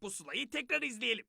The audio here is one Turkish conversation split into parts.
Hadi pusulayı tekrar izleyelim.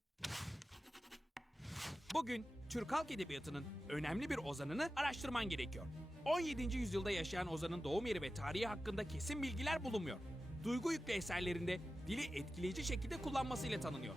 Bugün Türk halk edebiyatının önemli bir ozanını araştırman gerekiyor. 17. yüzyılda yaşayan ozanın doğum yeri ve tarihi hakkında kesin bilgiler bulunmuyor. Duygu yüklü eserlerinde dili etkileyici şekilde kullanmasıyla tanınıyor.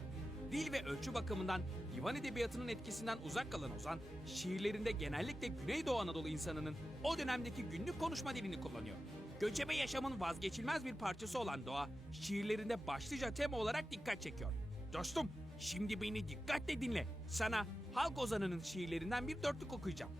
Dil ve ölçü bakımından divan edebiyatının etkisinden uzak kalan Ozan, şiirlerinde genellikle Güneydoğu Anadolu insanının o dönemdeki günlük konuşma dilini kullanıyor. Göçebe yaşamın vazgeçilmez bir parçası olan doğa, şiirlerinde başlıca tema olarak dikkat çekiyor. Dostum, şimdi beni dikkatle dinle. Sana halk ozanının şiirlerinden bir dörtlük okuyacağım.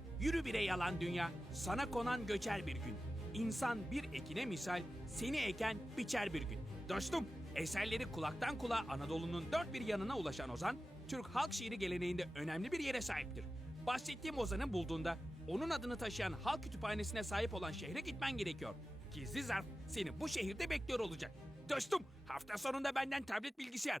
Yürü bire yalan dünya, sana konan göçer bir gün. İnsan bir ekine misal, seni eken biçer bir gün. Dostum, eserleri kulaktan kulağa Anadolu'nun dört bir yanına ulaşan Ozan, Türk halk şiiri geleneğinde önemli bir yere sahiptir. Bahsettiğim Ozan'ı bulduğunda, onun adını taşıyan halk kütüphanesine sahip olan şehre gitmen gerekiyor. Gizli zarf seni bu şehirde bekliyor olacak. Dostum, hafta sonunda benden tablet bilgisayar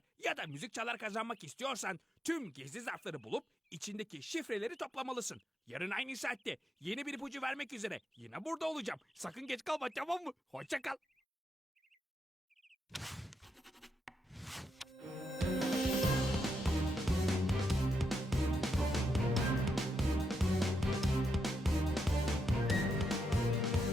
ya da müzik çalar kazanmak istiyorsan tüm gizli zarfları bulup içindeki şifreleri toplamalısın. Yarın aynı saatte yeni bir ipucu vermek üzere yine burada olacağım. Sakın geç kalma tamam mı? Hoşça kal.